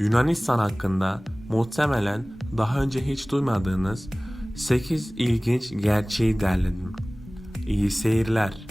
Yunanistan hakkında muhtemelen daha önce hiç duymadığınız 8 ilginç gerçeği derledim. İyi seyirler.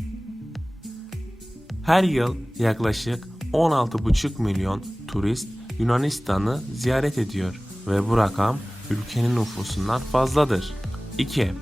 Her yıl yaklaşık 16,5 milyon turist Yunanistan'ı ziyaret ediyor ve bu rakam ülkenin nüfusundan fazladır. 2.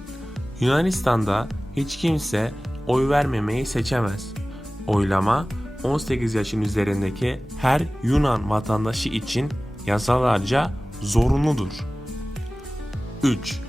Yunanistan'da hiç kimse oy vermemeyi seçemez. Oylama 18 yaşın üzerindeki her Yunan vatandaşı için yasalarca zorunludur. 3.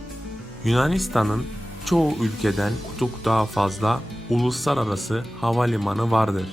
Yunanistan'ın çoğu ülkeden çok daha fazla uluslararası havalimanı vardır.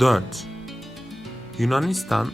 4. Yunanistan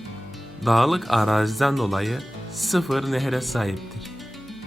dağlık araziden dolayı sıfır nehre sahiptir.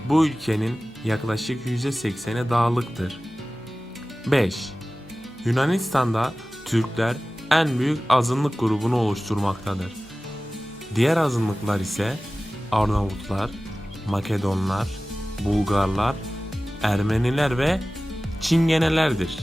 Bu ülkenin yaklaşık %80'i dağlıktır. 5. Yunanistan'da Türkler en büyük azınlık grubunu oluşturmaktadır. Diğer azınlıklar ise Arnavutlar, Makedonlar, Bulgarlar, Ermeniler ve Çingenelerdir.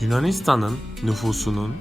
Yunanistan'ın nüfusunun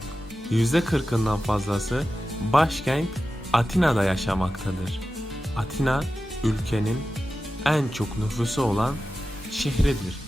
%40'ından fazlası başkent Atina'da yaşamaktadır. Atina ülkenin en çok nüfusu olan şehridir.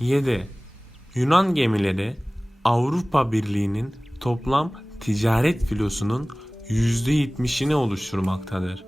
7. Yunan gemileri Avrupa Birliği'nin toplam ticaret filosunun %70'ini oluşturmaktadır.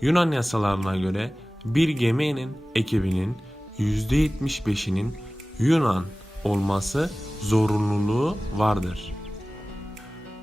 Yunan yasalarına göre bir geminin ekibinin %75'inin Yunan olması zorunluluğu vardır.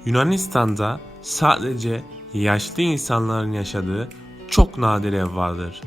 Yunanistan'da sadece yaşlı insanların yaşadığı çok nadir ev vardır.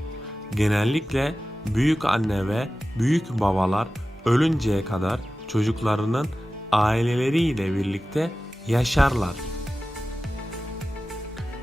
Genellikle büyük anne ve büyük babalar ölünceye kadar çocuklarının aileleriyle birlikte yaşarlar.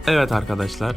Evet arkadaşlar,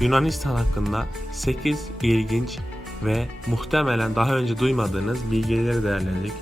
Yunanistan hakkında 8 ilginç ve muhtemelen daha önce duymadığınız bilgileri değerlendirdik.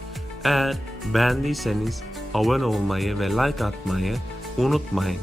Eğer beğendiyseniz abone olmayı ve like atmayı unutmayın.